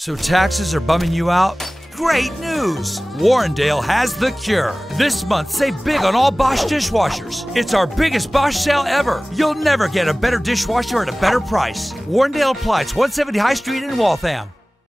So taxes are bumming you out? Great news! Warrendale has the cure. This month, save big on all Bosch dishwashers. It's our biggest Bosch sale ever. You'll never get a better dishwasher at a better price. Warrendale Appliance, 170 High Street in Waltham.